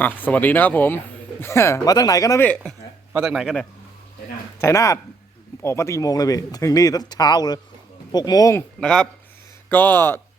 อะสวัสดีนะครับผม มาจากไหนกันนะพี่ มาจากไหนกันเนี่ยชัยนาทออกมาตีโมงเลยพี่ ถึงนี่ตั้งเช้าเลยหกโมงนะครับ ก็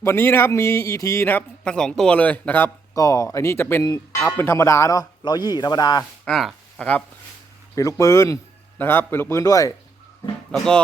วันนี้นะครับมี ET นะครับทั้งสองตัวเลยนะครับ ก็อันนี้จะเป็นอัพเป็นธรรมดาเนาะร้อยี่ธรรมดา อ่านะครับ เป็นลูกปืนนะครับ เป็นลูกปืนด้วย แล้วก็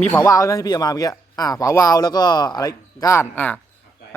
มีฝาวาล์วใช่ไหมที่พี่เอามาเมื่อกี้ อ่าฝาวาล์วแล้วก็อะไรก้าน อ่า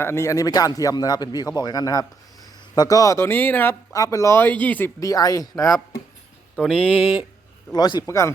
อันนี้อันนี้ไม่ก้านเทียมนะครับเป็นพี่เขาบอกอย่างนั้นนะครับ แล้วก็ตัวนี้นะครับ อัพเป็นร้อยยี่สิบ DI นะครับ ตัวนี้ร้อยสิบเหมือนกัน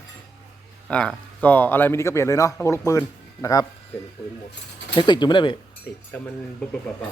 อ่า ก็อะไรไม่ดีก็เปลี่ยนเลยเนาะพวกลูกปืนนะครับเป็นปืนหมดยังติดอยู่ไม่ได้เบะติดแต่มันบึบบึบเบา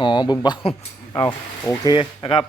อ๋อบึมเบาเอาโอเคนะครับ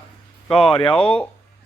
ก็เดี๋ยว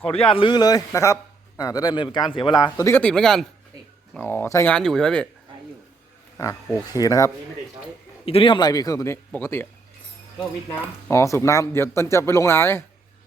ขออนุญาตลื้อเลยนะครับ อ่าจะได้ไม่เป็นการเสียเวลา ตัวนี้ก็ติดเหมือนกันอ๋อใช้งานอยู่ใช่ไหมพี่ใช้อยู่อะโอเคนะครับนี่ไม่ได้ใช้อีตัวนี้ทำอะไรพี่เครื่องตัวนี้ปกติอะ ก็วิทน้อ๋อสูบน้ำเดี๋ยวตอนจะไปลงนาไง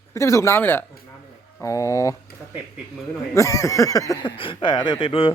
หรือจะไปสูบน้ำนี่แหละำสูบน้ำเลยอ๋อสเต็ปติดมือหน่อยเออติดติดมือ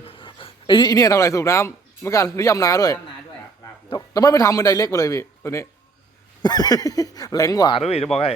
ไอ้นี่ไอ้เนี่ยทำอะไรสูบน้ำเหมือนกันหรือยำนาด้วยทำนาด้วยลาบลาบหัวแต่ไม่ไปทำเป็นไดเล็กไปเลยพี่ตัวนี้แรงกว่าด้วยพี่จะบอกให้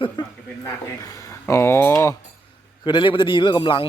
ส่วนมากจะเป็นลาบแห้งอ๋อคือไดเล็กมันจะดีเรื่องกำลัง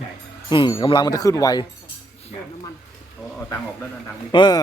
ใหญ่อืมกำลังมันจะขึ้นไวน้ำมันเอาเอาตังค์ออกแล้วนะตังค์นี่เออ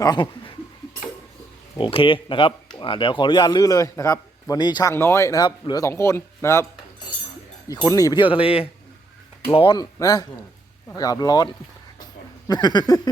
เอา โอเคนะครับอ่าเดี๋ยวขออนุญาตลื้อเลยนะครับ วันนี้ช่างน้อยนะครับ เหลือสองคนนะครับ อีกคนหนีไปเที่ยวทะเล ร้อนนะอากาศร้อน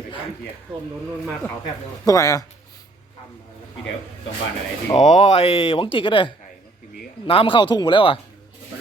ไปข้างเกียร์ต้มนู้นนู้นมาเผาแคบเลยตรงไหนอะทำอะไรที่เดี๋ยวตรงบ้านอะไรที่อ๋อไอ้หวังจิกก็ได้ใช่ทีวีน้ำมันเข้าทุ่งหมดแล้วอะ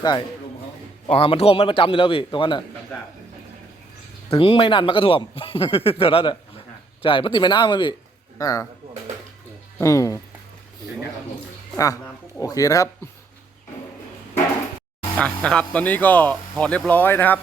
ใช่อ๋อมันท่วมมันประจำอยู่แล้วพี่ตรงนั้นอะตำซ่าถึงไม่นานมันก็ท่วมเดี๋ยวนั้นอะธรรมชาติใช่มันติดแม่น้ำมันพี่อ่า อืมอะโอเคนะครับอะนะครับ ตอนนี้ก็ถอดเรียบร้อยนะครับ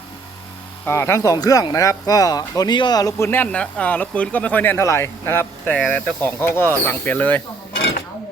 อ่าทั้งสองเครื่องนะครับ ก็ตัวนี้ก็ลูกปืนแน่นนะอ่าลูกปืนก็ไม่ค่อยแน่นเท่าไหร่นะครับ แต่เจ้าของเขาก็สั่งเปลี่ยนเลย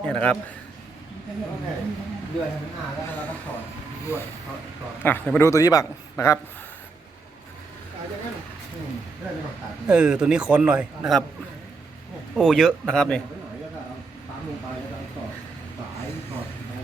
เนี่ยนะครับเดือดทั้งหาแล้วเราก็ถอดด้วยถอดอะเดี๋ยวมาดูตัวนี้บ้างนะครับเออตัดเออตัวนี้ค้นหน่อยนะครับ โอ้เยอะนะครับนี่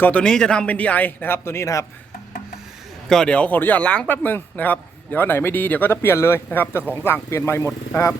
ก็ตัวนี้จะทำเป็น DI นะครับตัวนี้นะครับ ก็เดี๋ยวขออนุญาตล้างแป๊บนึงนะครับ เดี๋ยวไหนไม่ดีเดี๋ยวก็จะเปลี่ยนเลยนะครับจะของสั่งเปลี่ยนใหม่หมดนะครับ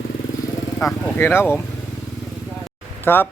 อะโอเคนะครับผม ครับ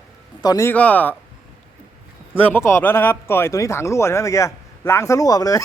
ตอนนี้ก็เริ่มประกอบแล้วนะครับก่อยตัวนี้ถังรั่วใช่ไหมเมื่อกี้ล้างซะรั่วไปเลย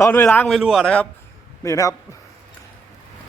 ตอนไม่ล้างไม่รั่วนะครับ นี่นะครับ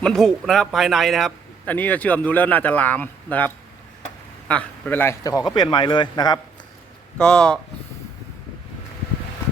มันผุนะครับภายในนะครับ อันนี้จะเชื่อมดูแล้วน่าจะลามนะครับอะไม่เป็นไรจ้าขอก็เปลี่ยนใหม่เลยนะครับ ก็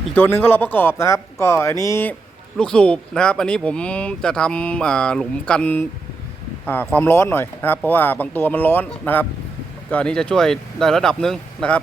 อีกตัวหนึ่งก็รอประกอบนะครับ ก็อันนี้ลูกสูบนะครับ อันนี้ผมจะทำหลุมกันความร้อนหน่อยนะครับ เพราะว่าบางตัวมันร้อนนะครับ ก็อันนี้จะช่วยได้ระดับหนึ่งนะครับ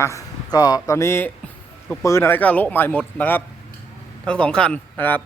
อะก็ตอนนี้ลูกปืนอะไรก็โละใหม่หมดนะครับ ทั้งสองคันนะครับ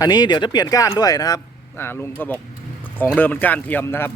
อันนี้เดี๋ยวจะเปลี่ยนก้านด้วยนะครับอ่าลุงก็บอกของเดิมมันก้านเทียมนะครับ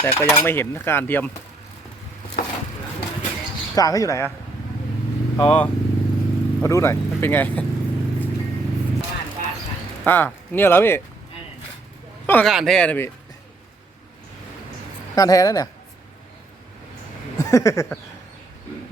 แต่ก็ยังไม่เห็นก้านเทียมก้านเขาอยู่ไหนอะ อ๋อมาดูหน่อยมันเป็นไงบ้านบ้านบ้านอ่าเนี่ยเหรอพี่อ่าต้องการแท้นะพี่การแท้แล้วเนี่ย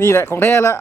นี่แหละของแท้แล้ว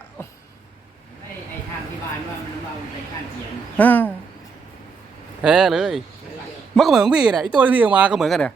ไอ้ไอ้ทางที่บ้านว่ามันเราเป็นการเขียนอ่าแท้เลยมันก็เหมือนของพี่เนี่ยไอตัวที่พี่เอามาก็เหมือนกันเนี่ย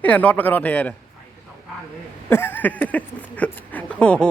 นี่น็อตมันก็น็อตแท้เนี่ยสองก้านเลยโอ้โห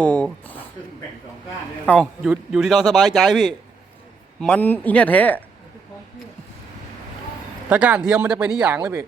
เอาอยู่อยู่ที่เราสบายใจพี่ มันอีเนี่ยแท้ถ้าการเทียมมันจะเป็นอีกอย่างเลยพี่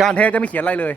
การแท้จะไม่เขียนอะไรเลย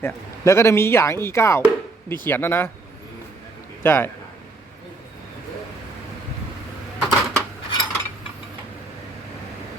เนี่ย แล้วก็จะมีอย่าง e 9ที่เขียนนะนะ ใช่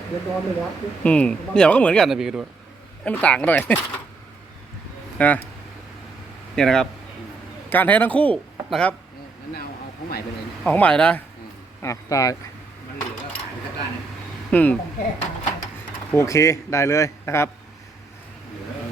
เดือดร้อนเลยครับอืมเนี่ยมันก็เหมือนกันนะพี่ก็ดูให้มันต่างกันหน่อยนะเนี่ยนะครับ การแท้ทั้งคู่ นะครับงั้นเอาเอาของใหม่ไปเลยนะเอาของใหม่นะอืมอะได้มันเหลือก็ขายไปสักก้านนะอืมโอเคได้เลยนะครับ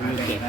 มีเก็บ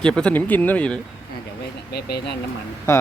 เก็บไปสนิมกินนะพี่เลยอ่าเดี๋ยวไปไปไปนั่นน้ำมันอ่า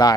ได้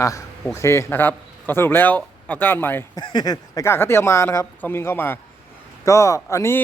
อะโอเคนะครับ ก็สรุปแล้วเอาก้านใหม่ แต่ก้านเขาเตรียมมานะครับเขามิงเข้ามา ก็อันนี้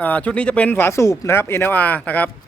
อ่าชุดนี้จะเป็นฝาสูบนะครับ NLR นะครับไอ้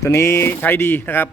ตัวนี้ใช้ดีนะครับ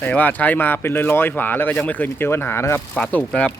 แต่ว่าใช้มาเป็นร้อยๆฝาแล้วก็ยังไม่เคยมีเจอปัญหานะครับ ฝาสูบนะครับ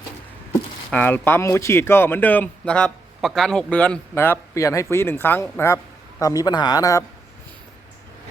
ปั๊มหมูฉีดก็เหมือนเดิมนะครับ ประกัน 6 เดือนนะครับ เปลี่ยนให้ฟรีหนึ่งครั้งนะครับถ้ามีปัญหานะครับ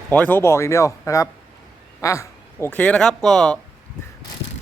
ขอให้โทรบอกอย่างเดียวนะครับอะโอเคนะครับก็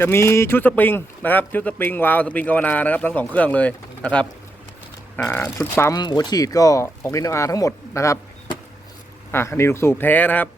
จะมีชุดสปริงนะครับ ชุดสปริงวาล์วสปริงกาวนานะครับ ทั้งสองเครื่องเลยนะครับอ่าชุดปั๊มหัวฉีดก็ของ NR ทั้งหมดนะครับอะนี่ลูกสูบแท้นะครับ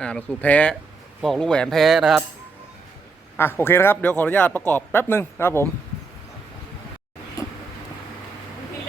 อ่าลูกสูบแท้บอกลูกแหวนแท้นะครับอะโอเคนะครับเดี๋ยวขออนุญาตประกอบแป๊บหนึ่งนะครับผม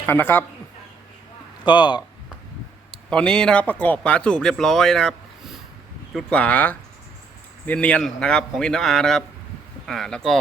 อันนะครับ ก็ตอนนี้นะครับประกอบฝาสูบเรียบร้อยนะครับชุดฝาเนียนๆนะครับ ของอินอาร์นะครับ อ่าแล้วก็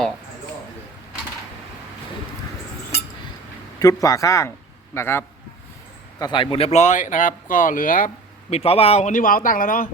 ชุดฝาข้างนะครับ ก็ใส่หมดเรียบร้อยนะครับ ก็เหลือปิดฝาวาล์ววันนี้วาล์วตั้งแล้วเนาะ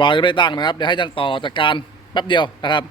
วาล์วจะไม่ได้ตั้งนะครับ เดี๋ยวให้จังต่อจัดการแป๊บเดียวนะครับ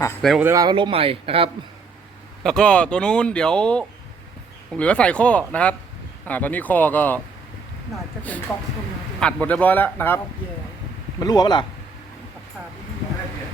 อะเดี๋ยวผมจะวางพัดลมใหม่นะครับ แล้วก็ตัวนู้นเดี๋ยวผมเหลือใส่ข้อนะครับ อ่า ตอนนี้ข้อก็น่าจะเป็นกล่องส้มนะอัดหมดเรียบร้อยแล้วนะครับกล่องแย่มันรั่วปะล่ะราคาที่นี่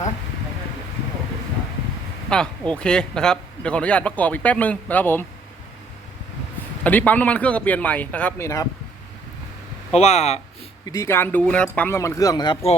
ฮะอะโอเคนะครับ เดี๋ยวขออนุญาตประกอบอีกแป๊บนึงนะครับผม อันนี้ปั๊มน้ำมันเครื่องก็เปลี่ยนใหม่นะครับนี่นะครับ เพราะว่าวิธีการดูนะครับปั๊มน้ำมันเครื่องนะครับ ก็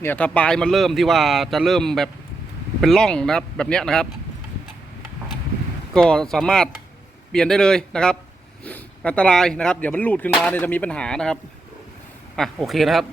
เนี่ยถ้าปลายมันเริ่มที่ว่าจะเริ่มแบบเป็นร่องนะครับ แบบเนี้ยนะครับ ก็สามารถเปลี่ยนได้เลยนะครับอันตรายนะครับ เดี๋ยวมันรูดขึ้นมาเนี่ยจะมีปัญหานะครับอะโอเคนะครับ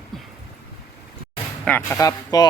อะนะครับก็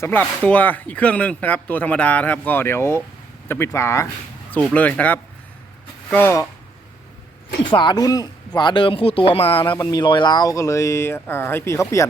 สำหรับตัวอีกเครื่องหนึ่งนะครับ ตัวธรรมดานะครับ ก็เดี๋ยวจะปิดฝาสูบเลยนะครับ ก็ฝาดุน ฝาเดิมคู่ตัวมานะครับมันมีรอยร้าวก็เลยอ่าให้พี่เขาเปลี่ยน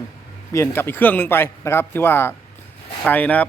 เปลี่ยนกับอีกเครื่องหนึ่งไปนะครับ ที่ว่าใช้นะครับ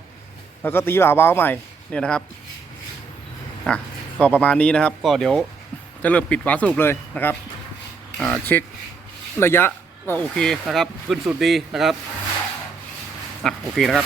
แล้วก็ตีฝาวาล์วใหม่เนี่ยนะครับอะก็ประมาณนี้นะครับ ก็เดี๋ยวจะเริ่มปิดฝาสูบเลยนะครับอ่าเช็คระยะก็โอเคนะครับ ขึ้นสุดดีนะครับอะโอเคนะครับ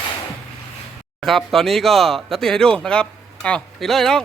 ครับตอนนี้ก็จะติดให้ดูนะครับอ้าวติดเลยน้อง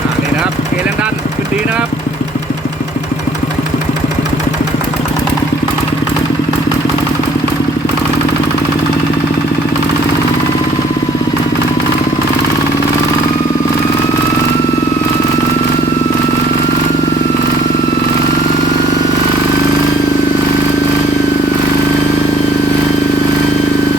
อ่านี่นะครับเกแรงดันขึ้นดีนะครับ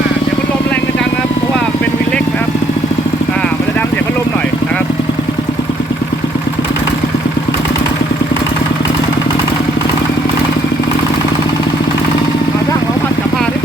อ่าเสียงพัดลมแรงกันจังนะครับเพราะว่าเป็นวินเล็กนะครับอ่ามันจะดังเสียงพัดลมหน่อยนะครับมาจ้างเราพัดจับพาดิ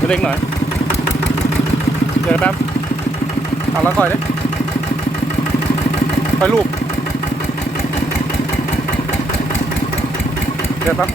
เร่งหน่อย เดี๋ยวแป๊บเอาแล้วค่อยดิค่อยลูบเดี๋ยวแป๊บ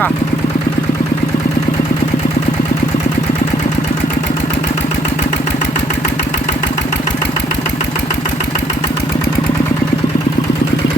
อะ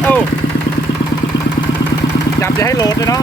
โอ้ จับจะให้โหลดเลยเนาะ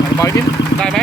ปล่ อยนิดได้ไหม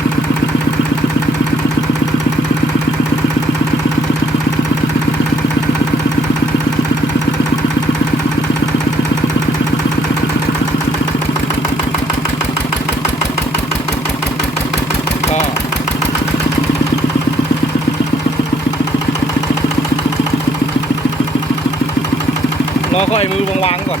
รอค่อยมือวางๆก่อน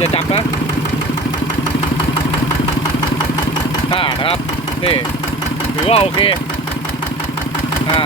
อย่าจับนะอ่านะครับนี่ถือว่าโอเคอ่า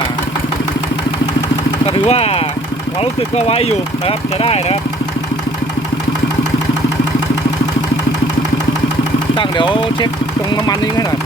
ก็ถือว่าความรู้สึกก็ไว้อยู่นะครับจะได้นะครับตั้งเดี๋ยวเช็คตรงน้ำมันนี้ให้หน่อย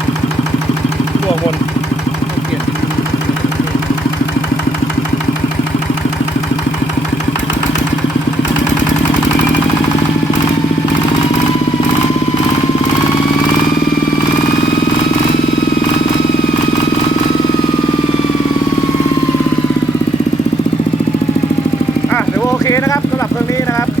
ถือว่าโอเคนะครับสำหรับเครื่องนี้นะครับ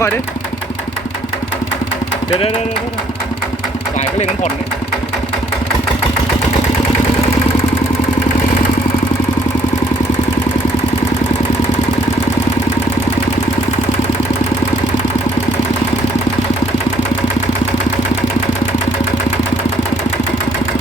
ก่อนดิ เดี๋ยวเดี๋ยวเดี๋ยวสายก็เร่งมันผ่อนเนี่ย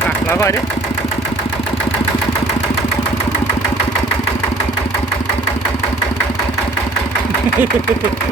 อะลองก่อนดิ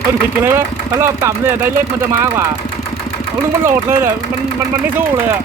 มันผิดกันเลยไหมถ้ารอบต่ำเนี่ยได้เล็กมันจะมากกว่าเอาลุงมันโหลดเลยเนี่ยมันมันมันไม่สู้เลยอะ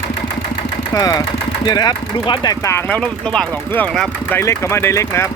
อ่าเนี่ยนะครับดูความแตกต่างนะครับระระหว่างสองเครื่องนะครับไดเล็กกับไม่ไดเล็กนะครับ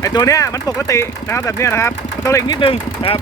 ไอตัวเนี้ยมันปกตินะครับแบบเนี้ยนะครับมันต้องเล็กนิดนึงนะครับ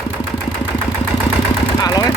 อะลองไหม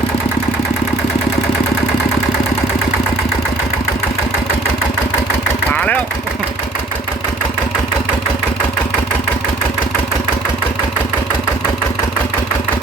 มาแล้ว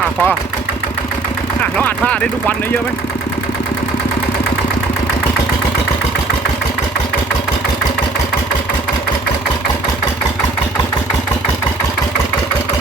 อะพออะเราอัดผ้า ได้ทุกวันเลยเยอะไหม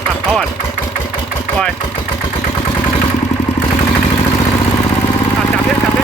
อะเอาอัดปล่อยอะจับดิจับดิ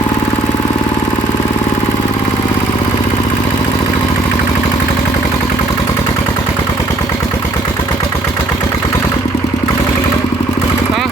นะ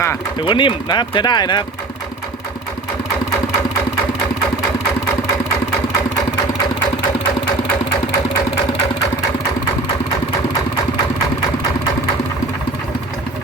อะ ถือว่านิ่มนะครับจะได้นะครับ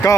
ก็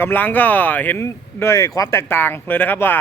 กำลังก็เห็นด้วยความแตกต่างเลยนะครับว่า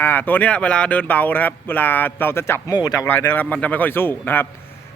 อ่าตัวเนี้ยเวลาเดินเบานะครับ เวลาเราจะจับโม่จับอะไรนะครับ มันจะไม่ค่อยสู้นะครับ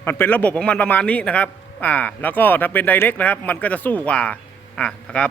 มันเป็นระบบของมันประมาณนี้นะครับ อ่า แล้วก็ถ้าเป็นไดเรกนะครับ มันก็จะสู้กว่าอะนะครับ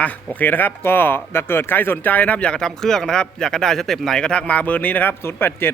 อะโอเคนะครับ ก็ถ้าเกิดใครสนใจนะครับ อยากจะทำเครื่องนะครับ อยากจะได้สเต็ปไหนก็ทักมาเบอร์นี้นะครับ 087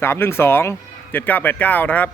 312 7989 นะครับ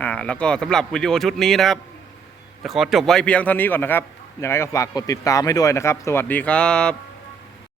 อ่าแล้วก็สำหรับวิดีโอชุดนี้นะครับ จะขอจบไว้เพียงเท่านี้ก่อนนะครับยังไงก็ฝากกดติดตามให้ด้วยนะครับ สวัสดีครับ